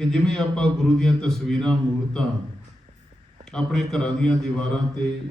ਕਿ ਜਿਵੇਂ ਆਪਾਂ ਗੁਰੂ ਦੀਆਂ ਤਸਵੀਰਾਂ, ਮੂਰਤਾਂ ਆਪਣੇ ਘਰਾਂ ਦੀਆਂ ਦੀਵਾਰਾਂ ਤੇ,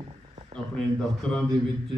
ਆਪਣੇ ਦਫ਼ਤਰਾਂ ਦੇ ਵਿੱਚ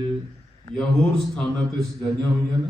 ਜਾਂ ਹੋਰ ਸਥਾਨਾਂ ਤੇ ਸਜਾਈਆਂ ਹੋਈਆਂ ਨੇ।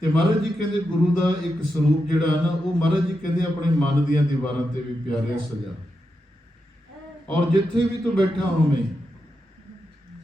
ਤੇ ਮਹਾਰਾਜ ਜੀ ਕਹਿੰਦੇ ਗੁਰੂ ਦਾ ਇੱਕ ਸਰੂਪ ਜਿਹੜਾ ਨਾ, ਉਹ ਮਹਾਰਾਜ ਜੀ ਕਹਿੰਦੇ ਆਪਣੇ ਮਨ ਦੀਆਂ ਦੀਵਾਰਾਂ ਤੇ ਵੀ ਪਿਆਰਿਆ ਸਜਾ। ਔਰ ਜਿੱਥੇ ਵੀ ਤੂੰ ਬੈਠਾ ਹੋਵੇਂ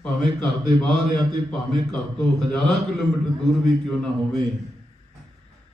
ਭਾਵੇਂ ਘਰ ਦੇ ਬਾਹਰ ਆ ਤੇ ਭਾਵੇਂ ਘਰ ਤੋਂ ਹਜ਼ਾਰਾਂ ਕਿਲੋਮੀਟਰ ਦੂਰ ਵੀ ਕਿਉਂ ਨਾ ਹੋਵੇ,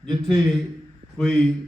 ਜਿੱਥੇ ਕੋਈ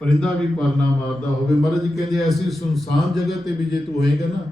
ਪਰਿੰਦਾ ਵੀ ਪਰਨਾ ਮਾਰਦਾ ਹੋਵੇ। ਮਹਾਰਾਜ ਜੀ ਕਹਿੰਦੇ, ਐਸੀ ਸੁਨਸਾਨ ਜਗ੍ਹਾ ਤੇ ਵੀ ਜੇ ਤੂੰ ਹੋਏਗਾ ਨਾ,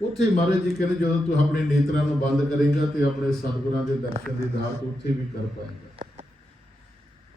ਉੱਥੇ ਮਹਾਰਾਜ ਜੀ ਕਹਿੰਦੇ, ਜਦੋਂ ਤੂੰ ਆਪਣੇ ਨੇਤਰਾਂ ਨੂੰ ਬੰਦ ਕਰੇਗਾ ਤੇ ਆਪਣੇ ਸਤਿਗੁਰਾਂ ਦੇ ਦਰਸ਼ਨ ਦੀ ਦਾਤ ਉੱਥੇ ਵੀ ਕਰ ਪਾਏਗਾ।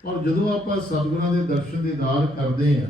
ਔਰ ਜਦੋਂ ਆਪਾਂ ਸਤਿਗੁਰਾਂ ਦੇ ਦਰਸ਼ਨ ਦੀ ਦਾਰ ਕਰਦੇ ਆ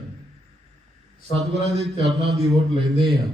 ਸਤਿਗੁਰਾਂ ਦੇ ਚਰਨਾਂ ਦੀ ਓਟ ਲੈਂਦੇ ਆ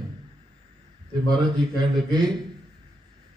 ਤੇ ਮਹਾਰਾਜ ਜੀ ਕਹਿਣ ਲੱਗੇ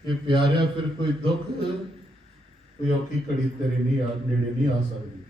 ਕਿ ਪਿਆਰਿਆ, ਫਿਰ ਕੋਈ ਦੁੱਖ, ਕੋਈ ਔਖੀ ਘੜੀ ਤੇਰੇ ਨਹੀਂ ਆ, ਨੇੜੇ ਨਹੀਂ ਆ ਸਕਦੀ।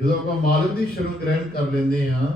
ਜਦੋਂ ਆਪਾਂ ਮਾਲਕ ਦੀ ਸ਼ਰਨ ਗ੍ਰਹਿਣ ਕਰ ਲੈਂਦੇ ਆ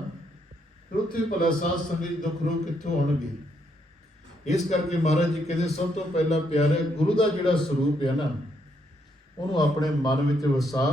ਫਿਰ ਉੱਥੇ ਭਲਾ ਸਾਧ ਸੰਗਤ ਦੁੱਖ ਰੋਗ ਕਿੱਥੋਂ ਆਉਣਗੇ? ਇਸ ਕਰਕੇ ਮਹਾਰਾਜ ਜੀ ਕਹਿੰਦੇ, ਸਭ ਤੋਂ ਪਹਿਲਾਂ ਪਿਆਰੇ ਗੁਰੂ ਦਾ ਜਿਹੜਾ ਸਰੂਪ ਹੈ ਨਾ, ਉਹਨੂੰ ਆਪਣੇ ਮਨ ਵਿੱਚ ਵਸਾ।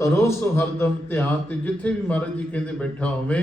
ਤਰੋ ਸੋ ਹਰਦਮ ਧਿਆਨ ਤੇ ਜਿੱਥੇ ਵੀ ਮਹਾਰਾਜ ਜੀ ਕਹਿੰਦੇ ਬੈਠਾ ਹੋਵੇ,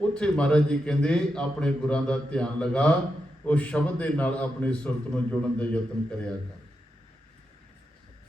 ਉੱਥੇ ਮਹਾਰਾਜ ਜੀ ਕਹਿੰਦੇ ਆਪਣੇ ਗੁਰਾਂ ਦਾ ਧਿਆਨ ਲਗਾ, ਉਹ ਸ਼ਬਦ ਦੇ ਨਾਲ ਆਪਣੀ ਸੁਰਤ ਨੂੰ ਜੋੜਨ ਦਾ ਯਤਨ ਕਰਿਆ ਕਰ।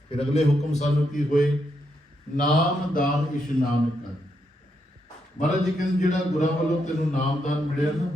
ਫਿਰ ਅਗਲੇ ਹੁਕਮ ਸਾਨੂੰ ਕੀ ਹੋਏ? ਨਾਮ ਦਾਨ ਇਸ਼ਨਾਨ ਕਰ। ਮਹਾਰਾਜ ਜੀ ਕਹਿੰਦੇ ਜਿਹੜਾ ਗੁਰਾਂ ਵੱਲੋਂ ਤੈਨੂੰ ਨਾਮ ਦਾਨ ਮਿਲਿਆ ਨਾ,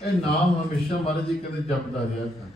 ਇਹ ਨਾਮ ਹਮੇਸ਼ਾ ਮਹਾਰਾਜ ਜੀ ਕਹਿੰਦੇ ਜਪਦਾ ਰਿਹਾ ਕਰ।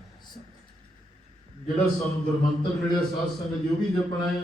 ਜਿਹੜਾ ਸਾਨੂੰ ਗੁਰਮੰਤਰ ਮਿਲਿਆ ਸਾਧ ਸੰਗਤ ਜੋ ਵੀ ਜਪਣਾ ਆ।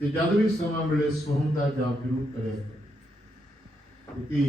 ਤੇ ਜਦ ਵੀ ਸਮਾਂ ਮਿਲੇ, ਸੋਹਣ ਦਾ ਜਾਪ ਜ਼ਰੂਰ ਕਰਿਆ ਕਿਉਂਕਿ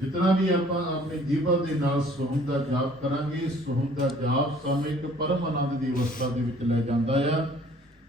ਜਿਤਨਾ ਵੀ ਆਪਾਂ ਆਪਣੇ ਜੀਵਨ ਦੇ ਨਾਲ ਸੋਹਣ ਦਾ ਜਾਪ ਕਰਾਂਗੇ, ਸੋਹਣ ਦਾ ਜਾਪ ਸਾਨੂੰ ਇੱਕ ਪਰਮ ਆਨੰਦ ਦੀ ਅਵਸਥਾ ਦੇ ਵਿੱਚ ਲੈ ਜਾਂਦਾ ਆ।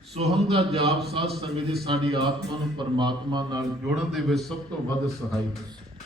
ਸੋਹਣ ਦਾ ਜਾਪ ਸਾਧ ਸੰਗਤ ਜੀ ਸਾਡੀ ਆਤਮਾ ਨੂੰ ਪਰਮਾਤਮਾ ਨਾਲ ਜੋੜਨ ਦੇ ਵਿੱਚ ਸਭ ਤੋਂ ਵੱਧ ਸਹਾਇਕ ਹੈ।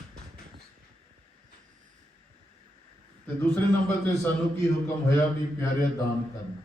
ਤੇ ਦੂਸਰੇ ਨੰਬਰ ਤੇ ਸਾਨੂੰ ਕੀ ਹੁਕਮ ਹੋਇਆ ਵੀ ਪਿਆਰਿਆ ਦਾਨ ਕਰਨਾ?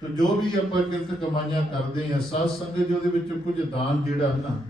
ਤੇ ਜੋ ਵੀ ਆਪਾਂ ਕਿਰਤ ਕਮਾਈਆਂ ਕਰਦੇ ਆ ਸਾਧ ਸੰਗਤ ਜੀ ਉਹਦੇ ਵਿੱਚੋਂ ਕੁਝ ਦਾਨ ਜਿਹੜਾ ਨਾ,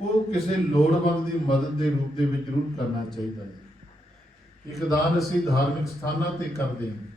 ਉਹ ਕਿਸੇ ਲੋੜਵੰਦ ਦੀ ਮਦਦ ਦੇ ਰੂਪ ਦੇ ਵਿੱਚ ਜ਼ਰੂਰ ਕਰਨਾ ਚਾਹੀਦਾ ਹੈ। ਇੱਕ ਦਾਨ ਅਸੀਂ ਧਾਰਮਿਕ ਸਥਾਨਾਂ ਤੇ ਕਰਦੇ ਹਾਂ।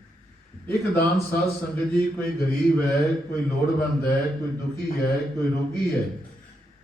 ਇੱਕ ਦਾਨ ਸਾਧ ਸੰਗਤ ਜੀ, ਕੋਈ ਗਰੀਬ ਹੈ, ਕੋਈ ਲੋੜਵੰਦ ਹੈ, ਕੋਈ ਦੁਖੀ ਹੈ, ਕੋਈ ਰੋਗੀ ਹੈ,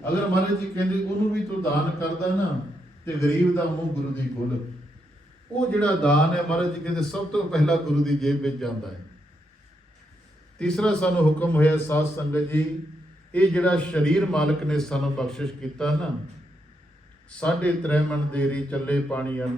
ਅਗਰ ਮਹਾਰਾਜ ਜੀ ਕਹਿੰਦੇ ਉਹਨੂੰ ਵੀ ਤੂੰ ਦਾਨ ਕਰਦਾ ਨਾ, ਤੇ ਗਰੀਬ ਦਾ ਮੂੰਹ ਗੁਰੂ ਦੀ ਖੋਲ। ਉਹ ਜਿਹੜਾ ਦਾਨ ਹੈ, ਮਹਾਰਾਜ ਜੀ ਕਹਿੰਦੇ ਸਭ ਤੋਂ ਪਹਿਲਾਂ ਗੁਰੂ ਦੀ ਜੇਬ ਵਿੱਚ ਜਾਂਦਾ ਹੈ। ਤੀਸਰਾ ਸਾਨੂੰ ਹੁਕਮ ਹੋਇਆ ਸਾਧ ਸੰਗਤ ਜੀ, ਇਹ ਜਿਹੜਾ ਸ਼ਰੀਰ ਮਾਲਕ ਨੇ ਸਾਨੂੰ ਬਖਸ਼ਿਸ਼ ਕੀਤਾ ਨਾ, ਸਾਢੇ ਤ੍ਰੈਮਣ ਦੇਰੀ ਚੱਲੇ ਪਾਣੀ ਅਨ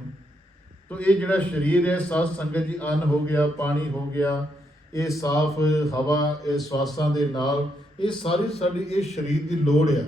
ਤੋ ਇਹ ਜਿਹੜਾ ਸ਼ਰੀਰ ਹੈ, ਸਾਧ ਸੰਗਤ ਜੀ, ਅੰਨ ਹੋ ਗਿਆ, ਪਾਣੀ ਹੋ ਗਿਆ, ਇਹ ਸਾਫ਼ ਹਵਾ, ਇਹ ਸਵਾਸਾਂ ਦੇ ਨਾਲ, ਇਹ ਸਾਰੀ ਸਾਡੀ, ਇਹ ਸਰੀਰ ਦੀ ਲੋੜ ਆ।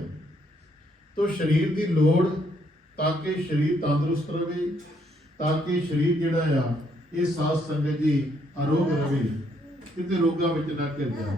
ਤੋ ਸਰੀਰ ਦੀ ਲੋੜ ਤਾਂ ਕਿ ਸਰੀਰ ਤੰਦਰੁਸਤ ਰਹੇ ਤਾਂ ਕਿ ਸਰੀਰ ਜਿਹੜਾ ਆ, ਇਹ ਸਾਧ ਸੰਗਤ ਜੀ, ਅਰੋਗ ਰਹੇ ਕਿਤੇ ਰੋਗਾਂ ਵਿੱਚ ਨਾ ਘਿਰ ਜਾਵੇ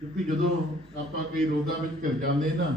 ਕਿਉਂਕਿ ਜਦੋਂ ਆਪਾਂ ਕਈ ਰੋਗਾਂ ਵਿੱਚ ਘਿਰ ਜਾਂਦੇ ਨਾ,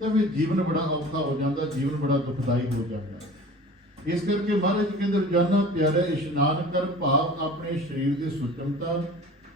ਤਾਂ ਫਿਰ ਜੀਵਨ ਬੜਾ ਔਖਾ ਹੋ ਜਾਂਦਾ, ਜੀਵਨ ਬੜਾ ਦੁਖਦਾਈ ਹੋ ਜਾਂਦਾ। ਇਸ ਕਰਕੇ ਮਹਾਰਾਜ ਕਹਿੰਦੇ, ਰੋਜ਼ਾਨਾ ਪਿਆਰਾ ਇਸ਼ਨਾਨ ਕਰ, ਭਾਵ ਆਪਣੇ ਸਰੀਰ ਦੀ ਸੁਚਮਤਾ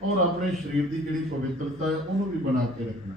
ਔਰ ਆਪਣੇ ਸਰੀਰ ਦੀ ਜਿਹੜੀ ਪਵਿੱਤਰਤਾ ਹੈ, ਉਹਨੂੰ ਵੀ ਬਣਾ ਕੇ ਰੱਖਣਾ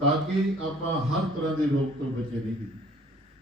ਤਾਂ ਕਿ ਆਪਾਂ ਹਰ ਤਰ੍ਹਾਂ ਦੇ ਰੋਗ ਤੋਂ ਬਚੇ ਰਹੀਏ।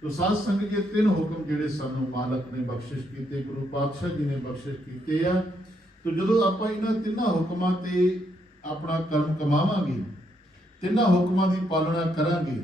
ਤੋ ਸਾਧ ਸੰਗਤ ਜੀ ਤਿੰਨ ਹੁਕਮ ਜਿਹੜੇ ਸਾਨੂੰ ਮਾਲਕ ਨੇ ਬਖਸ਼ਿਸ਼ ਕੀਤੇ, ਗੁਰੂ ਪਾਤਸ਼ਾਹ ਜੀ ਨੇ ਬਖਸ਼ਿਸ਼ ਕੀਤੇ ਆ। ਤੋ ਜਦੋਂ ਆਪਾਂ ਇਹਨਾਂ ਤਿੰਨਾਂ ਹੁਕਮਾਂ ਤੇ ਆਪਣਾ ਕਰਮ ਕਮਾਵਾਂਗੇ, ਤਿੰਨਾਂ ਹੁਕਮਾਂ ਦੀ ਪਾਲਣਾ ਕਰਾਂਗੇ,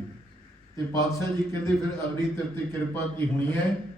ਤੇ ਪਾਤਸ਼ਾਹ ਜੀ ਕਹਿੰਦੇ, ਫਿਰ ਅਗਲੀ ਤੇਰੇ ਤੇ ਕਿਰਪਾ ਕੀ ਹੋਣੀ ਹੈ?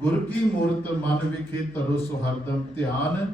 ਗੁਰ ਕੀ ਮੂਰਤ ਮਨ ਵਿਖੇ ਧਰੋ ਸੁਹਰਦਮ ਧਿਆਨ,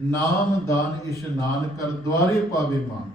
ਨਾਮ ਦਾਨ ਇਸ਼ਨਾਨ ਕਰ ਦੁਆਰੇ ਪਾਵੇ ਮਾਨ।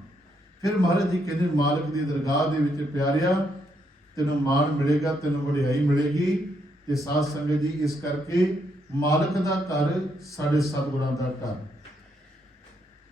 ਫਿਰ ਮਹਾਰਾਜ ਜੀ ਕਹਿੰਦੇ, ਮਾਲਕ ਦੀ ਦਰਗਾਹ ਦੇ ਵਿੱਚ ਪਿਆਰਿਆ, ਤੈਨੂੰ ਮਾਣ ਮਿਲੇਗਾ, ਤੈਨੂੰ ਵਡਿਆਈ ਮਿਲੇਗੀ ਤੇ ਸਾਧ ਸੰਗਤ ਜੀ, ਇਸ ਕਰਕੇ ਮਾਲਕ ਦਾ ਘਰ ਸਾਡੇ ਸਤਿਗੁਰਾਂ ਦਾ ਘਰ।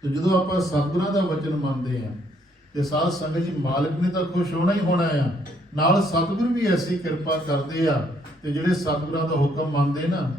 ਤੇ ਜਦੋਂ ਆਪਾਂ ਸਤਿਗੁਰਾਂ ਦਾ ਵਚਨ ਮੰਨਦੇ ਆ ਤੇ ਸਾਧ ਸੰਗਤ ਜੀ ਮਾਲਕ ਨੇ ਤਾਂ ਖੁਸ਼ ਹੋਣਾ ਹੀ ਹੋਣਾ ਆ। ਨਾਲ ਸਤਿਗੁਰ ਵੀ ਐਸੀ ਕਿਰਪਾ ਕਰਦੇ ਆ ਤੇ ਜਿਹੜੇ ਸਤਿਗੁਰਾਂ ਦਾ ਹੁਕਮ ਮੰਨਦੇ ਨਾ,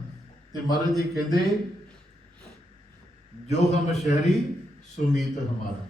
ਤੇ ਮਹਾਰਾਜ ਜੀ ਕਹਿੰਦੇ, ਜੋ ਹਮ ਸ਼ਹਿਰੀ, ਸੁਮੀਤ ਹਮਾਰਾ।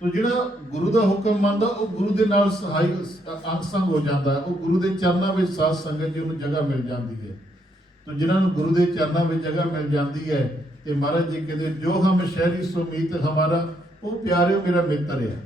ਤੋ ਜਿਹੜਾ ਗੁਰੂ ਦਾ ਹੁਕਮ ਮੰਨਦਾ, ਉਹ ਗੁਰੂ ਦੇ ਨਾਲ ਸਹਾਈ ਅੰਗ ਹੋ ਜਾਂਦਾ ਉਹ ਗੁਰੂ ਦੇ ਚਰਨਾਂ ਵਿੱਚ ਸਾਧ ਸੰਗਤ ਜੀ ਨੂੰ ਜਗ੍ਹਾ ਮਿਲ ਜਾਂਦੀ ਹੈ। ਤੋ ਜਿਨ੍ਹਾਂ ਨੂੰ ਗੁਰੂ ਦੇ ਚਰਨਾਂ ਵਿੱਚ ਜਗ੍ਹਾ ਮਿਲ ਜਾਂਦੀ ਹੈ, ਤੇ ਮਹਾਰਾਜ ਜੀ ਕਹਿੰਦੇ, ਜੋ ਹਮ ਸ਼ਹਿਰੀ, ਸੁਮੀਤ ਹਮਾਰਾ, ਉਹ ਪਿਆਰਿਓ ਮੇਰਾ ਮਿੱਤਰ ਹੈ।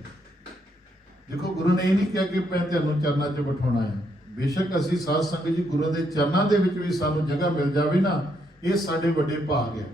ਦੇਖੋ, ਗੁਰੂ ਨੇ ਇਹ ਨਹੀਂ ਕਿਹਾ ਕਿ ਮੈਂ ਤੁਹਾਨੂੰ ਚਰਨਾਂ 'ਚ ਬਿਠਾਉਣਾ ਹੈ। ਬੇਸ਼ੱਕ ਅਸੀਂ ਸਾਧ ਸੰਗਤ ਜੀ ਗੁਰੂ ਦੇ ਚਰਨਾਂ ਦੇ ਵਿੱਚ ਵੀ ਸਾਨੂੰ ਜਗ੍ਹਾ ਮਿਲ ਜਾਵੇ ਨਾ, ਇਹ ਸਾਡੇ ਵੱਡੇ ਭਾਗ ਹੈ।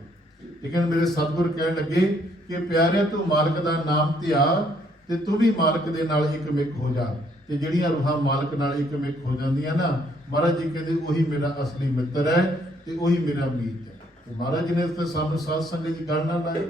ਲੇਕਿਨ ਮੇਰੇ ਸਤਿਗੁਰ ਕਹਿਣ ਲੱਗੇ ਕਿ ਪਿਆਰਿਆ ਤੂੰ ਮਾਲਕ ਦਾ ਨਾਮ ਧਿਆ, ਤੇ ਤੂੰ ਵੀ ਮਾਲਕ ਦੇ ਨਾਲ ਇੱਕ ਮਿਕ ਹੋ ਜਾ। ਤੇ ਜਿਹੜੀਆਂ ਰੂਹਾਂ ਮਾਲਕ ਨਾਲ ਇੱਕ ਮਿਕ ਹੋ ਜਾਂਦੀਆਂ ਨਾ, ਮਹਾਰਾਜ ਜੀ ਕਹਿੰਦੇ ਉਹੀ ਮੇਰਾ ਅਸਲੀ ਮਿੱਤਰ ਹੈ ਤੇ ਉਹੀ ਮੇਰਾ ਮੀਤ ਹੈ। ਤੇ ਮਹਾਰਾਜ ਜੀ ਨੇ ਤੇ ਸਾਨੂੰ ਸਾਧ ਸੰਗਤ ਦੀ ਗੱਲ ਨਾਲ ਲਾਏ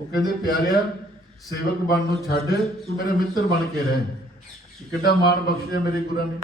ਉਹ ਕਹਿੰਦੇ, ਪਿਆਰਿਆ, ਸੇਵਕ ਬਣ ਨੂੰ ਛੱਡ, ਤੂੰ ਮੇਰੇ ਮਿੱਤਰ ਬਣ ਕੇ ਰਹਿ। ਕਿੱਡਾ ਮਾਣ ਬਖਸ਼ਿਆ ਮੇਰੇ ਗੁਰਾਂ ਨੇ।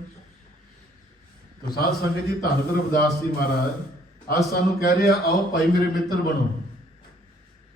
ਤੋ ਸਾਧ ਸੰਗਤ ਜੀ, ਧੰਨ ਗੁਰੂ ਰਵਿਦਾਸ ਜੀ ਮਹਾਰਾਜ। ਅੱਜ ਸਾਨੂੰ ਕਹਿ ਰਿਹਾ ਆਓ ਭਾਈ ਮੇਰੇ ਮਿੱਤਰ ਬਣੋ।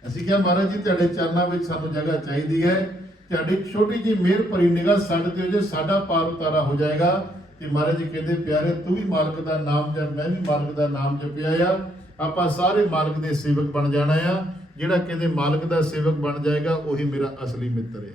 ਅਸੀਂ ਕਿਹਾ, ਮਹਾਰਾਜ ਜੀ, ਤੁਹਾਡੇ ਚਰਨਾਂ ਵਿੱਚ ਸਾਨੂੰ ਜਗ੍ਹਾ ਚਾਹੀਦੀ ਹੈ। ਤੁਹਾਡੀ ਛੋਟੀ ਜਿਹੀ ਮਿਹਰ ਭਰੀ ਨਿਗਾਹ ਸਾਡੇ ਤੇ ਹੋ ਜੇ ਸਾਡਾ ਪਾਰ ਉਤਾਰਾ ਹੋ ਜਾਏਗਾ। ਤੇ ਮਹਾਰਾਜ ਜੀ ਕਹਿੰਦੇ, ਪਿਆਰੇ, ਤੂੰ ਵੀ ਮਾਲਕ ਦਾ ਨਾਮ ਜਪ, ਮੈਂ ਵੀ ਮਾਲਕ ਦਾ ਨਾਮ ਜਪਿਆ ਆ। ਆਪਾਂ ਸਾਰੇ ਮਾਲਕ ਦੇ ਸੇਵਕ ਬਣ ਜਾਣਾ ਆ। ਜਿਹੜਾ ਕਹਿੰਦੇ ਮਾਲਕ ਦਾ ਸੇਵਕ ਬਣ ਜਾਏਗਾ, ਉਹੀ ਮੇਰਾ ਅਸਲੀ ਮਿੱਤਰ ਹੈ।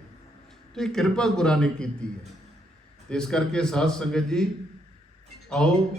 ਤੇ ਕਿਰਪਾ ਗੁਰਾਂ ਨੇ ਕੀਤੀ ਹੈ। ਇਸ ਕਰਕੇ ਸਾਧ ਸੰਗਤ ਜੀ ਆਓ,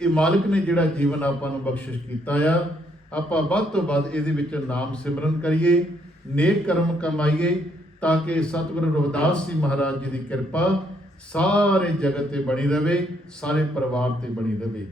ਇਹ ਮਾਲਕ ਨੇ ਜਿਹੜਾ ਜੀਵਨ ਆਪਾਂ ਨੂੰ ਬਖਸ਼ਿਸ਼ ਕੀਤਾ ਆ, ਆਪਾਂ ਵੱਧ ਤੋਂ ਵੱਧ ਇਹਦੇ ਵਿੱਚ ਨਾਮ ਸਿਮਰਨ ਕਰੀਏ, ਨੇਕ ਕਰਮ ਕਮਾਈਏ, ਤਾਂ ਕਿ ਸਤਿਗੁਰੂ ਰਵਿਦਾਸ ਜੀ ਮਹਾਰਾਜ ਜੀ ਦੀ ਕਿਰਪਾ ਸਾਰੇ ਜਗਤ ਤੇ ਬਣੀ ਰਵੇ, ਸਾਰੇ ਪਰਿਵਾਰ ਤੇ ਬਣੀ ਰਵੇ।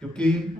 ਕਿਉਂਕਿ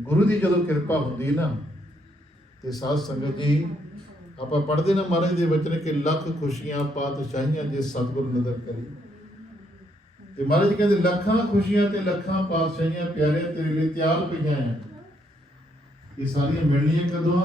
ਗੁਰੂ ਦੀ ਜਦੋਂ ਕਿਰਪਾ ਹੁੰਦੀ ਨਾ, ਤੇ ਸਾਧ ਸੰਗਤ ਜੀ, ਆਪਾਂ ਪੜ੍ਹਦੇ ਨਾ ਮਹਾਰਾਜ ਦੇ ਵਚਨ ਕਿ ਲੱਖ ਖੁਸ਼ੀਆਂ, ਪਾਤਸ਼ਾਹੀਆਂ ਜੇ ਸਤਿਗੁਰੂ ਨਜ਼ਰ ਕਰੀ। ਤੇ ਮਹਾਰਾਜ ਕਹਿੰਦੇ, ਲੱਖਾਂ ਖੁਸ਼ੀਆਂ ਤੇ ਲੱਖਾਂ ਪਾਤਸ਼ਾਹੀਆਂ ਪਿਆਰੇ ਤੇਰੇ ਲਈ ਤਿਆਰ ਪਈਆਂ ਆ ਇਹ ਸਾਰੀਆਂ ਮਿਲਣੀਆਂ ਕਦੋਂ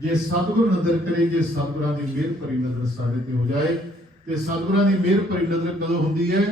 ਜੇ ਸਤਿਗੁਰ ਨਜ਼ਰ ਕਰੇ, ਜੇ ਸਤਿਗੁਰਾਂ ਦੀ ਮਿਹਰ ਭਰੀ ਨਜ਼ਰ ਸਾਡੇ ਤੇ ਹੋ ਜਾਏ, ਤੇ ਸਤਿਗੁਰਾਂ ਦੀ ਮਿਹਰ ਭਰੀ ਨਜ਼ਰ ਕਦੋਂ ਹੁੰਦੀ ਹੈ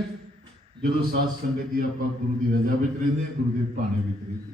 ਜਦੋਂ ਸਾਧ ਸੰਗਤ ਜੀ ਆਪਾਂ ਗੁਰੂ ਦੀ ਰਜ਼ਾ ਵਿੱਚ ਰਹਿੰਦੇ ਗੁਰੂ ਦੇ ਭਾਣੇ ਵਿੱਚ ਰਹਿੰਦੇ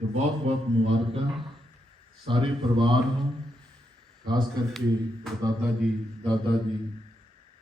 ਤੇ ਬਹੁਤ ਬਹੁਤ ਮੁਬਾਰਕਾਂ ਸਾਰੇ ਪਰਿਵਾਰ ਨੂੰ, ਖਾਸ ਕਰਕੇ ਦਾਦਾ ਜੀ ਦਾਦਾ ਜੀ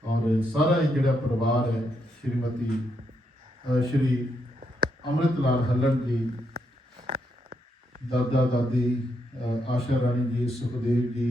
ਔਰ ਸਾਰਾ ਇਹ ਜਿਹੜਾ ਪਰਿਵਾਰ ਹੈ ਸ਼੍ਰੀਮਤੀ ਸ਼੍ਰੀ ਅੰਮ੍ਰਿਤ ਲਾਲ ਹੱਲਣ ਜੀ, ਦਾਦਾ, ਦਾਦੀ ਆਸ਼ਾ ਰਾਣੀ ਜੀ, ਸੁਖਦੇਵ ਜੀ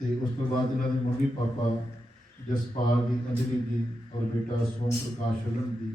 ਤੇ ਉਸ ਤੋਂ ਬਾਅਦ ਇਹਨਾਂ ਦੇ ਮੰਮੀ ਪਾਪਾ ਜਸਪਾਲ ਜੀ, ਅੰਜਲੀ ਜੀ ਔਰ ਬੇਟਾ ਸੋਮ ਪ੍ਰਕਾਸ਼ ਹੱਲਣ ਜੀ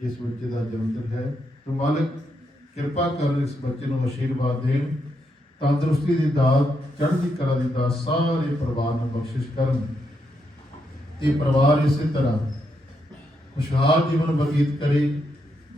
ਇਸ ਬੱਚੇ ਦਾ ਜਨਮ ਦਿਨ ਹੈ। ਤੇ ਮਾਲਕ ਕਿਰਪਾ ਕਰ ਇਸ ਬੱਚੇ ਨੂੰ ਆਸ਼ੀਰਵਾਦ ਦੇਣ। ਤੰਦਰੁਸਤੀ ਦੀ ਦਾਤ, ਚੜ੍ਹਦੀ ਕਲਾ ਦੀ ਦਾਤ, ਸਾਰੇ ਪਰਿਵਾਰ ਨੂੰ ਬਖਸ਼ਿਸ਼ ਕਰਨ। ਤੇ ਪਰਿਵਾਰ ਇਸੇ ਤਰ੍ਹਾਂ ਖੁਸ਼ਹਾਲ ਜੀਵਨ ਬਤੀਤ ਕਰੇ,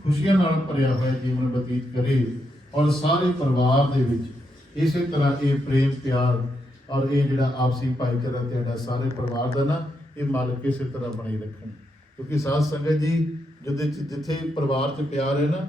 ਖੁਸ਼ੀਆਂ ਨਾਲ ਭਰਿਆ ਹੋਇਆ ਜੀਵਨ ਬਤੀਤ ਕਰੇ ਔਰ ਸਾਰੇ ਪਰਿਵਾਰ ਦੇ ਵਿੱਚ ਇਸੇ ਤਰ੍ਹਾਂ ਇਹ ਪ੍ਰੇਮ, ਪਿਆਰ ਔਰ ਇਹ ਜਿਹੜਾ ਆਪਸੀ ਭਾਈਚਾਰਾ ਤੁਹਾਡਾ ਸਾਰੇ ਪਰਿਵਾਰ ਦਾ ਨਾ, ਇਹ ਮਾਲਕ ਇਸੇ ਤਰ੍ਹਾਂ ਬਣਾਈ ਰੱਖਣ। ਕਿਉਂਕਿ ਸਾਧ ਸੰਗਤ ਜੀ ਜਿਹਦੇ ਚ, ਜਿੱਥੇ ਪਰਿਵਾਰ 'ਚ ਪਿਆਰ ਹੈ ਨਾ,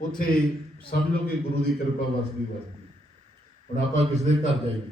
ਉੱਥੇ ਸਮਝ ਲਓ ਕਿ ਗੁਰੂ ਦੀ ਕਿਰਪਾ ਵਰਸਦੀ ਵਰਸਦੀ ਹੁਣ ਆਪਾਂ ਕਿਸੇ ਦੇ ਘਰ ਜਾਈਏ।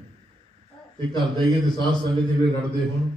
ਤੇ ਘਰ ਜਾਈਏ ਤੇ ਸਾਧ ਸੰਗਤ ਜਿਹੜੇ ਲੜਦੇ ਹੋਣ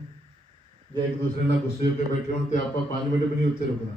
ਜਾਂ ਇੱਕ ਦੂਸਰੇ ਨਾਲ ਗੁੱਸੇ ਹੋ ਕੇ ਬੈਠੇ ਹੋਣ ਤੇ ਆਪਾਂ 5 ਮਿੰਟ ਵੀ ਨਹੀਂ ਉੱਥੇ ਰੁਕਣਾ।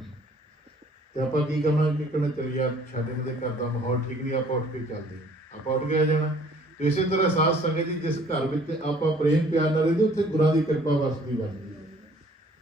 ਤੇ ਆਪਾਂ ਕੀ ਕਰਨਾ ਕਿ ਕਰਨਾ ਚਲੀਆ ਸਾਡੇ ਦੇ ਘਰ ਦਾ ਮਾਹੌਲ ਠੀਕ ਨਹੀਂ, ਆਪਾਂ ਉੱਠ ਕੇ ਚੱਲਦੇ ਆਪਾਂ ਉੱਠ ਕੇ ਆ ਜਾਣਾ। ਤੇ ਇਸੇ ਤਰ੍ਹਾਂ ਸਾਧ ਸੰਗਤ ਜੀ, ਜਿਸ ਘਰ ਵਿੱਚ ਆਪਾਂ ਪ੍ਰੇਮ ਪਿਆਰ ਨਾਲ ਰਹਿੰਦੇ, ਉੱਥੇ ਗੁਰਾਂ ਦੀ ਕਿਰਪਾ ਵਰਸਦੀ ਵਰਸਦੀ ਹੈ।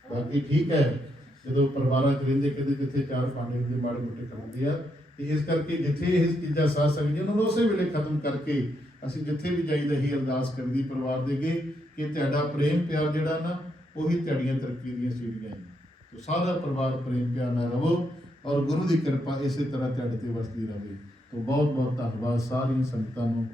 ਬਾਕੀ ਠੀਕ ਹੈ, ਜਦੋਂ ਪਰਿਵਾਰਾਂ ਚ ਰਹਿੰਦੇ, ਕਹਿੰਦੇ ਜਿੱਥੇ ਚਾਰ ਪਾਣੀ ਹੁੰਦੇ, ਮਾੜੇ ਮੋਟੇ ਕਰਦੇ ਆ, ਤੇ ਇਸ ਕਰਕੇ ਜਿੱਥੇ ਇਹ ਚੀਜ਼ਾਂ ਸਾਧ ਸੰਗਤ ਜੀ, ਉਹਨਾਂ ਨੂੰ ਉਸੇ ਵੇਲੇ ਖਤਮ ਕਰਕੇ ਅਸੀਂ ਜਿੱਥੇ ਵੀ ਜਾਈਦਾ ਹੀ ਅਰਦਾਸ ਕਰਦੀ ਪਰਿਵਾਰ ਦੇ ਅੱਗੇ ਕਿ ਤੁਹਾਡਾ ਪ੍ਰੇਮ ਪਿਆਰ ਜਿਹੜਾ ਨਾ ਉਹੀ ਤੁਹਾਡੀਆਂ ਤਰੱਕੀ ਦੀਆਂ ਸੀੜੀਆਂ ਨੇ। ਤੋ ਸਾਰਾ ਪਰਿਵਾਰ ਪ੍ਰੇਮ ਪਿਆਰ ਨਾਲ ਰਹੋ ਔਰ ਗੁਰੂ ਦੀ ਕਿਰਪਾ ਇਸੇ ਤਰ੍ਹਾਂ ਤੁਹਾਡੇ ਤੇ ਵਰਸਦੀ ਰਹੇ ਤੋ ਬਹੁਤ ਬਹੁਤ ਧੰਨਵਾਦ ਸਾਰੀਆਂ ਸੰਗਤਾਂ ਨੂੰ।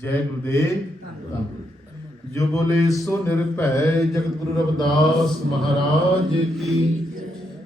ਜੈ ਗੁਰਦੇਵ। ਜੋ ਬੋਲੇ ਸੋ ਨਿਰਭੈ ਜਗਤ ਗੁਰੂ ਰਵਿਦਾਸ ਮਹਾਰਾਜ ਕੀ।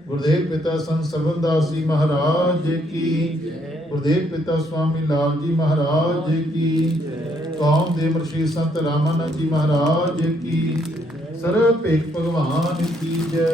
ਗੁਰਦੇਵ ਪਿਤਾ ਸੰਤ ਸਰਵਨਦਾਸ ਜੀ ਮਹਾਰਾਜ ਕੀ। ਗੁਰਦੇਵ ਪਿਤਾ ਸਵਾਮੀ ਲਾਲ ਜੀ ਮਹਾਰਾਜ ਕੀ। ਕੌਮ ਦੇ ਮਰਸ਼ੀ ਸੰਤ ਰਾਮਾਨੰਦ ਜੀ ਮਹਾਰਾਜ ਕੀ। ਸਰਬ ਭੇਖ ਭਗਵਾਨ ਕੀ ਜੈ।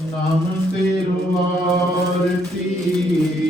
ਨਾਮ ਤੇਰੋ ਆਰਤੀ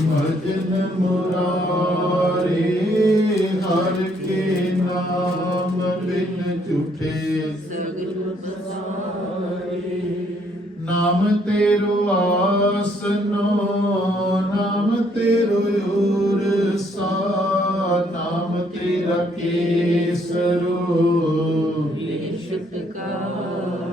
ਭਜਨ ਮੁਰਾਰੇ।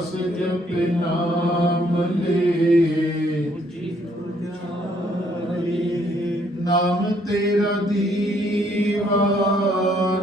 ਕਸ ਜਪ ਨਾਮ ਲੈ। ਨਾਮ ਤੇਰਾ ਦੀਵਾ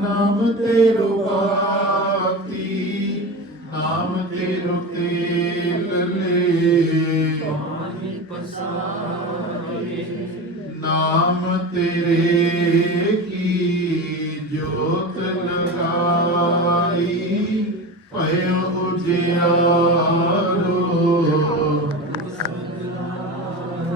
ਨਾਮ ਤੇਰੋ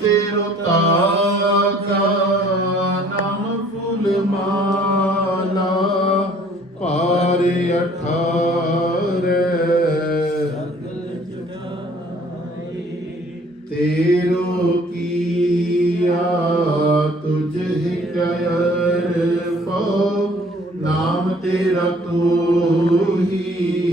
ਤੇਰੋ ਤਾਕਾ ਨਾਮ ਫੁੱਲ ਮਾਲਾ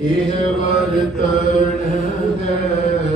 ਇਹ ਵਰਤਣ ਹੈ।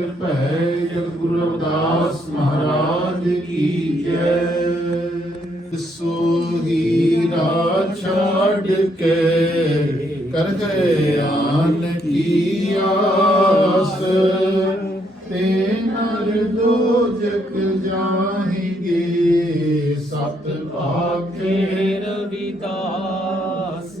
ਹਰ ਦੋਜਕ ਜਾਣਗੇ ਸਤ ਆਖੇ ਰਵਿਦਾਸ।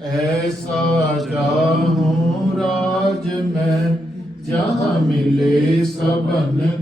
ਐਸਾ ਜਾਹੂੰ ਰਾਜ ਮੈਂ ਜਹਾਂ ਮਿਲੇ ਸਭਨ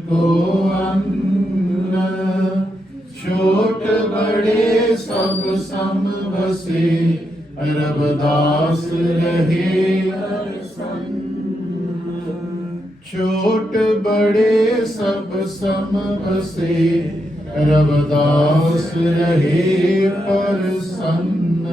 ਬਸੇ ਰਵਦਾਸ ਰਹੇ ਪ੍ਰਸੰਨ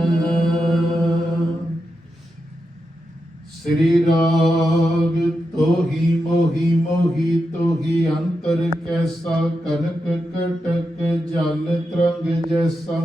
ਸ੍ਰੀ ਰਾਗ ਤੋਹੀ ਮੋਹੀ ਮੋਹੀ ਤੋਹੀ ਅੰਤਰ ਕੈਸਾ ਕਨਕ ਕਟਕ ਜਲ ਤਰੰਗ ਜੈਸਾ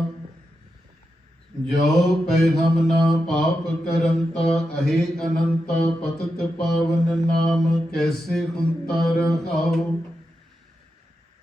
ਜੋ ਪੈ ਹਮ ਨਾ ਪਾਪ ਕਰੰਤਾ ਅਹੇ ਅਨੰਤਾ ਪਤਤ ਪਾਵਨ ਨਾਮ ਕੈਸੇ ਹੁੰਤਾ ਰਹਾਓ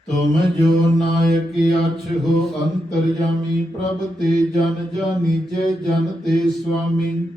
ਤੁਮ ਜੋ ਨਾਇਕ ਅਛ ਹੋ ਅੰਤਰਜਾਮੀ ਪ੍ਰਭ ਤੇ ਜਨ ਜਾਨੀ, ਜੇ ਜਨ ਤੇ ਸੁਆਮੀ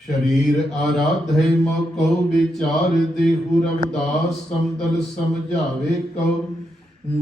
ਸ਼ਰੀਰ ਆਰਾਧੈ ਮੋ ਕਉ ਵਿਚਾਰ ਦੇਹੁ, ਰਵਦਾਸ ਸਮਦਲ ਸਮਝਾਵੇ ਕਉ।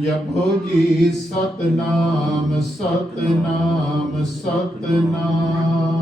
ਜਪੋ ਜੀ ਸਤਨਾਮ ਸਤਨਾਮ ਸਤਨਾਮ।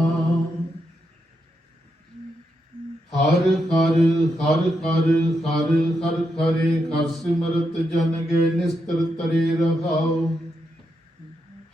ਹਰ ਹਰ ਹਰ ਹਰ ਹਰ ਹਰ ਹਰੇ ਹਰ ਸਿਮਰਤ ਜਨ ਗਏ ਨਿਸਤਰ ਤਰੇ ਰਹਾਉ।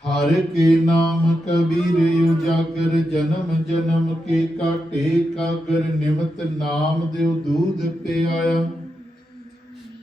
ਹਰ ਕੇ ਨਾਮ ਕਬੀਰ ਉਜਾਗਰ, ਜਨਮ ਜਨਮ ਕੇ ਕਾਟੇ ਕਾਗਰ, ਨਿਮਤ ਨਾਮ ਦਿਉ ਦੂਧ ਪਿਆਇਆ।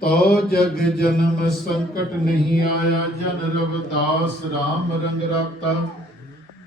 ਤੋ ਜਗ ਜਨਮ ਸੰਕਟ ਨਹੀਂ ਆਇਆ, ਜਨ ਰਵਦਾਸ RAM ਰੰਗ ਰਾਤਾ।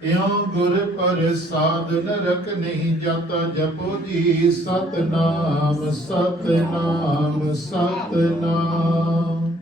ਇਉ ਗੁਰ ਪ੍ਰਸਾਦ ਨਰਕ ਨਹੀਂ ਜਾਤਾ, ਜਪੋ ਜੀ ਸਤਨਾਮ ਸਤਨਾਮ ਸਤਨਾਮ।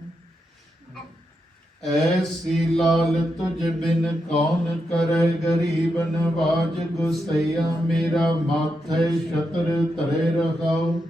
ਐਸੀ ਲਾਲ ਤੁਝ ਬਿਨ ਕੌਣ ਕਰੈ, ਗਰੀਬ ਨਵਾਜ ਗੁਸਈਆ, ਮੇਰਾ ਮਾਥੈ ਛਤਰ ਧਰੇ ਰਖਾਉ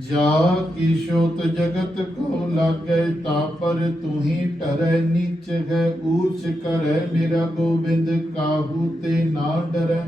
ਜਾ ਕੀਸ਼ੋਤ ਜਗਤ ਕੋ ਲਾਗੈ ਤਾਪਰ ਤੂੰ ਹੀ ਟਰੈ, ਨੀਚ ਹੈ, ਊਚ ਕਰੈ, ਮੇਰਾ ਗੋਬਿੰਦ ਕਾਹੂ ਤੇ ਨਾ ਡਰੈ।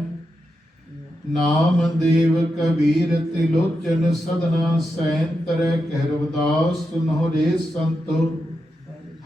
ਨਾਮ ਦੇਵ ਕਬੀਰ ਤਿਲੋਚਨ ਸਦਨਾ ਸੈਨ ਤਰੈ ਕਹਿ ਰਵਦਾਸ ਸੁਨਹੁ ਰੇ ਸੰਤੋ।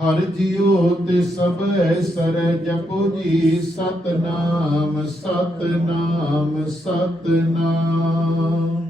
ਹਰ ਜੀਉ ਤੇ ਸਭ ਐਸਰ ਜਪੋ ਜੀ ਸਤਨਾਮ ਸਤਨਾਮ ਸਤਨਾਮ।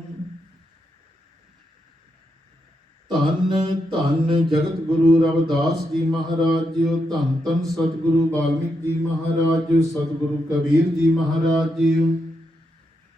ਧੰਨ ਧੰਨ ਜਗਤ ਗੁਰੂ ਰਵਿਦਾਸ ਜੀ ਮਹਾਰਾਜ ਜੀਓ, ਧੰਨ ਧੰਨ ਸਤਿਗੁਰੂ ਬਾਲਮੀਕ ਜੀ ਮਹਾਰਾਜ ਜੀਓ, ਸਤਿਗੁਰੂ ਕਬੀਰ ਜੀ ਮਹਾਰਾਜ ਜੀਓ,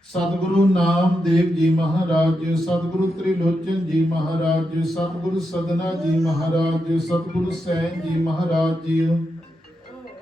ਸਤਿਗੁਰੂ ਨਾਮਦੇਵ ਜੀ ਮਹਾਰਾਜ ਜੀਓ, ਸਤਿਗੁਰੂ ਤ੍ਰਿਲੋਚਨ ਜੀ ਮਹਾਰਾਜ ਜੀਓ, ਸਤਿਗੁਰੂ ਸਦਨਾ ਜੀ ਮਹਾਰਾਜ ਜੀਓ, ਸਤਿਗੁਰੂ ਸੈਨ ਜੀ ਮਹਾਰਾਜ ਜੀਓ,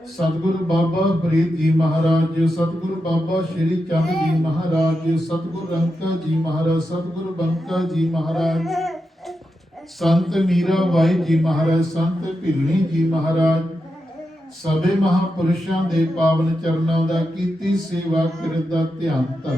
ਸਤਿਗੁਰੂ ਬਾਬਾ ਫਰੀਦ ਜੀ ਮਹਾਰਾਜ ਸਤਿਗੁਰੂ ਬਾਬਾ ਸ਼੍ਰੀ ਚੰਦ ਜੀ ਮਹਾਰਾਜ ਸਤਿਗੁਰੂ ਰੰਕਾ ਜੀ ਮਹਾਰਾਜ, ਸਤਿਗੁਰੂ ਬੰਕਾ ਜੀ ਮਹਾਰਾਜ ਸੰਤ ਮੀਰਾ ਬਾਈ ਜੀ ਮਹਾਰਾਜ, ਸੰਤ ਭਿਲਣੀ ਜੀ ਮਹਾਰਾਜ, ਸਭੇ ਮਹਾਪੁਰਸ਼ਾਂ ਦੇ ਪਾਵਨ ਚਰਨਾਂ ਦਾ ਕੀਤੀ ਸੇਵਾ ਕਿਰਤ ਦਾ ਧਿਆਨ ਧਰ।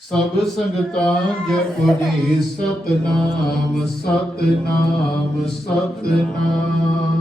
ਸਭ ਸੰਗਤਾਂ ਜਪੋ ਸਤਨਾਮ ਸਤਨਾਮ ਸਤਨਾਮ।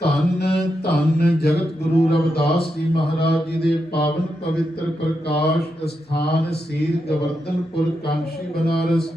ਧੰਨ ਧੰਨ ਜਗਤ ਗੁਰੂ ਰਵਿਦਾਸ ਜੀ ਮਹਾਰਾਜ ਜੀ ਦੇ ਪਾਵਨ ਪਵਿੱਤਰ ਪ੍ਰਕਾਸ਼ ਸਥਾਨ ਸੀਰ ਗਵਰਧਨਪੁਰ ਕਾਂਸ਼ੀ, ਬਨਾਰਸ।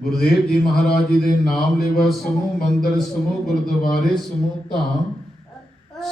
ਗੁਰਦੇਵ ਜੀ ਮਹਾਰਾਜ ਜੀ ਦੇ ਨਾਮ ਲੇਵਾ ਸਮੂਹ ਮੰਦਰ, ਸਮੂਹ ਗੁਰਦੁਆਰੇ, ਸਮੂਹ ਧਾਮ।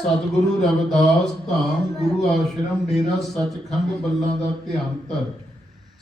ਸਤਿਗੁਰੂ ਰਵਿਦਾਸ ਧਾਮ, ਗੁਰੂ ਆਸ਼ਰਮ, ਮੇਰਾ ਸੱਚਖੰਡ ਬੱਲਾਂ ਦਾ ਧਿਆਨ ਧਰ।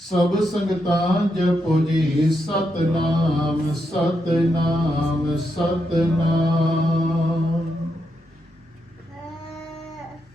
ਸਭ ਸੰਗਤਾਂ ਜਪੋ ਜੀ, ਸਤਨਾਮ ਸਤਨਾਮ ਸਤਨਾਮ।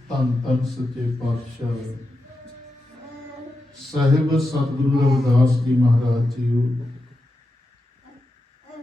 ਤਨ ਤਨ ਸੱਚੇ ਪਾਤਸ਼ਾਹ। ਸਾਹਿਬ ਸਤਿਗੁਰੂ ਰਵਿਦਾਸ ਜੀ ਮਹਾਰਾਜ ਜੀ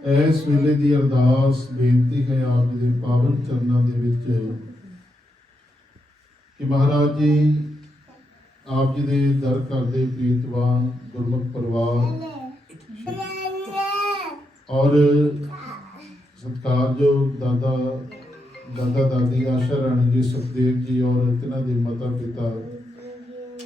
ਇਸ ਵੇਲੇ ਦੀ ਅਰਦਾਸ, ਬੇਨਤੀ ਹੈ ਆਪ ਜੀ ਦੇ ਪਾਵਨ ਚਰਨਾਂ ਦੇ ਵਿੱਚ ਕਿ ਮਹਾਰਾਜ ਜੀ ਆਪ ਜੀ ਦੇ ਦਰ ਘਰ ਦੇ ਪ੍ਰੀਤਵਾਨ ਗੁਰਮੁਖ ਪਰਿਵਾਰ ਔਰ ਸਤਿਕਾਰਯੋਗ ਦਾਦਾ ਦਾਦਾ ਦਾਦੀ, ਆਸ਼ਾ ਰਾਣੀ ਜੀ, ਸੁਖਦੇਵ ਜੀ ਔਰ ਤਿਨਾਂ ਦੇ ਮਾਤਾ ਪਿਤਾ,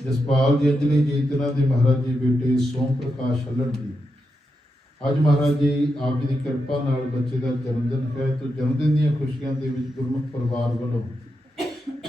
ਜਸਪਾਲ ਜੀ, ਅੰਜਲੀ ਜੀ, ਤਿਨਾਂ ਦੇ ਮਹਾਰਾਜ ਜੀ ਬੇਟੇ ਸੋਮ ਪ੍ਰਕਾਸ਼ ਹੱਲੜ ਜੀ। ਅੱਜ ਮਹਾਰਾਜ ਜੀ ਆਪ ਜੀ ਦੀ ਕਿਰਪਾ ਨਾਲ ਬੱਚੇ ਦਾ ਜਨਮ ਦਿਨ ਹੈ ਤੇ ਜਨਮ ਦਿਨ ਦੀਆਂ ਖੁਸ਼ੀਆਂ ਦੇ ਵਿੱਚ ਗੁਰਮੁਖ ਪਰਿਵਾਰ ਵੱਲੋਂ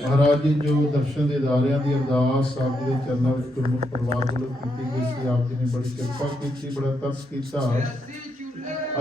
ਮਹਾਰਾਜ ਜੀ, ਜੋ ਦਰਸ਼ਨ ਦੇ ਦਾਰਿਆਂ ਦੀ ਅਰਦਾਸ, ਆਪ ਦੇ ਚਰਨਾਂ ਵਿੱਚ ਗੁਰਮੁਖ ਪਰਿਵਾਰ ਵੱਲੋਂ ਕੀਤੀ ਗਈ ਸੀ, ਆਪ ਜੀ ਨੇ ਬੜੀ ਕਿਰਪਾ ਕੀਤੀ, ਬੜਾ ਤਰਸ ਕੀਤਾ।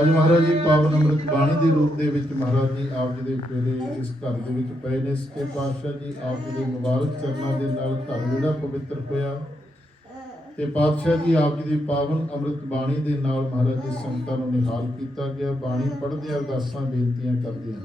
ਅੱਜ ਮਹਾਰਾਜ ਜੀ, ਪਾਵਨ ਅੰਮ੍ਰਿਤ ਬਾਣੀ ਦੇ ਰੂਪ ਦੇ ਵਿੱਚ ਮਹਾਰਾਜ ਜੀ ਆਪ ਜੀ ਦੇ ਫੇਰੇ ਇਸ ਘਰ ਦੇ ਵਿੱਚ ਪਏ ਨੇ। ਸਕੇ ਪਾਤਸ਼ਾਹ ਜੀ, ਆਪ ਜੀ ਦੇ ਮੁਬਾਰਕ ਚਰਨਾਂ ਦੇ ਨਾਲ ਘਰ ਜਿਹੜਾ ਪਵਿੱਤਰ ਹੋਇਆ। ਤੇ ਪਾਤਸ਼ਾਹ ਜੀ, ਆਪ ਜੀ ਦੀ ਪਾਵਨ ਅੰਮ੍ਰਿਤ ਬਾਣੀ ਦੇ ਨਾਲ ਮਹਾਰਾਜ ਜੀ ਸੰਗਤਾਂ ਨੂੰ ਨਿਹਾਲ ਕੀਤਾ ਗਿਆ। ਬਾਣੀ ਪੜ੍ਹਦੇ ਅਰਦਾਸਾਂ, ਬੇਨਤੀਆਂ ਕਰਦਿਆਂ।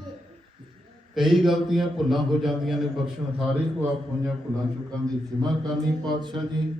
ਕਈ ਗਲਤੀਆਂ ਭੁੱਲਾਂ ਹੋ ਜਾਂਦੀਆਂ ਨੇ, ਬਖਸ਼ਣ ਹਾਰੇ ਕੋ ਆਪ ਹੋਈਆਂ ਭੁੱਲਾਂ ਚੁੱਕਾਂ ਦੀ ਖਿਮਾ ਕਰਨੀ ਪਾਤਸ਼ਾਹ ਜੀ।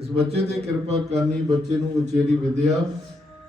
ਇਸ ਬੱਚੇ ਤੇ ਕਿਰਪਾ ਕਰਨੀ, ਬੱਚੇ ਨੂੰ ਉਚੇਰੀ ਵਿਦਿਆ,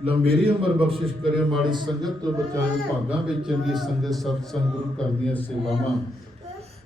ਲੰਬੇਰੀ ਉਮਰ ਬਖਸ਼ਿਸ਼ ਕਰੇ ਮਾੜੀ ਸੰਗਤ ਤੋਂ ਬਚਾਏ ਭਾਗਾਂ ਵਿੱਚ ਚੰਗੀ ਸੰਗਤ, ਸਤਸੰਗ ਗੁਰੂ ਕਰਦੀਆਂ ਸੇਵਾਵਾਂ।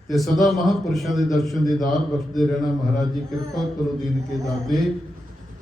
ਤੇ ਸਦਾ ਮਹਾਪੁਰਸ਼ਾਂ ਦੇ ਦਰਸ਼ਨ ਦੀਦਾਰ ਬਖਸ਼ਦੇ ਰਹਿਣਾ, ਮਹਾਰਾਜ ਜੀ ਕਿਰਪਾ ਕਰੋ ਦੀਨ ਕੇ ਦਾਤੇ।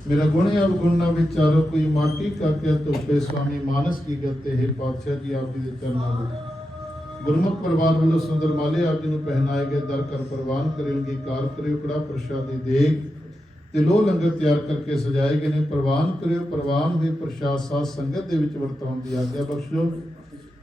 ਮੇਰਾ ਗੁਣ ਅਵਗੁਣ ਨਾ ਵਿਚਾਰੋ ਕੋਈ ਮਾਟੀ ਕਾਕੇ ਧੋਪੇ ਸੁਆਮੀ ਮਾਨਸ ਕੀ ਗਤੇ, ਹੈ ਪਾਤਸ਼ਾਹ ਜੀ, ਆਪ ਦੇ ਚਰਨਾਂ ਵਿੱਚ। ਗੁਰਮੁਖ ਪਰਿਵਾਰ ਵੱਲੋਂ ਸੁੰਦਰ ਮਾਲੇ ਆਪ ਜੀ ਨੂੰ ਪਹਿਨਾਏ ਗਏ ਦਰ ਕਰ ਪ੍ਰਵਾਨ ਕਰਿਓਗੇ ਕਾਰ ਕਰਿਓ ਕੜਾ ਪ੍ਰਸ਼ਾਦੀ ਦੇਗ ਤੇ ਲੋ ਲੰਗਰ ਤਿਆਰ ਕਰਕੇ ਸਜਾਏ ਗਏ ਨੇ। ਪ੍ਰਵਾਨ ਕਰਿਓ, ਪ੍ਰਵਾਨ ਹੋਏ ਪ੍ਰਸ਼ਾਦ ਸਾਧ ਸੰਗਤ ਦੇ ਵਿੱਚ ਵਰਤਾਉਣ ਦੀ ਆਗਿਆ ਬਖਸ਼ੋ।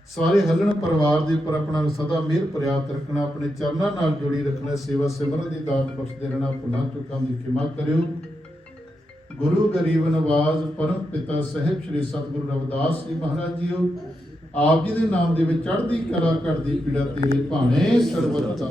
ਸਾਰੇ ਹੱਲਣ ਪਰਿਵਾਰ ਦੇ ਉੱਪਰ ਆਪਣਾ ਸਦਾ ਮਿਹਰ ਪ੍ਰਿਆਤ ਰੱਖਣਾ, ਆਪਣੇ ਚਰਨਾਂ ਨਾਲ ਜੁੜੀ ਰੱਖਣਾ, ਸੇਵਾ ਸਿਮਰਨ ਦੀ ਦਾਤ ਬਖਸ਼ਦੇ ਰਹਿਣਾ, ਭੁੱਲਾਂ ਚੁੱਕਾਂ ਦੀ ਖਿਮਾ ਕਰਿਓ। ਗੁਰੂ ਗਰੀਬ ਨਵਾਜ਼, ਪਰਮ ਪਿਤਾ ਸਾਹਿਬ ਸ੍ਰੀ ਸਤਿਗੁਰੂ ਰਵਿਦਾਸ ਜੀ ਮਹਾਰਾਜ ਜੀਓ। ਆਪ ਜੀ ਦੇ ਨਾਮ ਦੇ ਵਿੱਚ ਚੜ੍ਹਦੀ ਕਲਾ ਕਰਦੀ ਪੀੜਾ ਤੇਰੇ ਭਾਣੇ, ਸਰਬਤ ਦਾ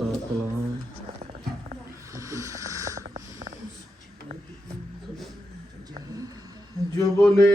ਜੋ ਬੋਲੇ,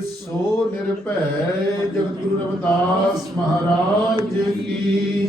ਸੋ ਨਿਰਭੈ ਜਗਤ ਗੁਰੂ ਰਵਿਦਾਸ ਮਹਾਰਾਜ ਕੀ।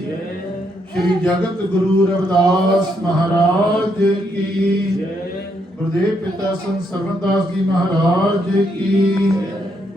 ਸ਼੍ਰੀ ਜਗਤ ਗੁਰੂ ਰਵਿਦਾਸ ਮਹਾਰਾਜ ਕੀ। ਗੁਰਦੇਵ ਪਿਤਾ ਸੰਤ ਸਰਵਨਦਾਸ ਜੀ ਮਹਾਰਾਜ ਕੀ।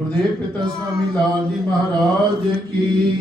ਗੁਰਦੇਵ ਪਿਤਾ ਸਵਾਮੀ ਲਾਲ ਜੀ ਮਹਾਰਾਜ ਕੀ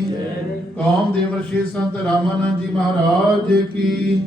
ਕੌਮ ਦੇ ਵਰਸ਼ੇ ਸੰਤ ਰਾਮਾਨੰਦ ਜੀ ਮਹਾਰਾਜ ਕੀ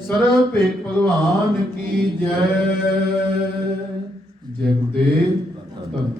ਸਰਬ ਭੇਟ ਭਗਵਾਨ ਕੀ ਜੈ। ਜੈ ਗੁਰਦੇਵ ਧੰਨ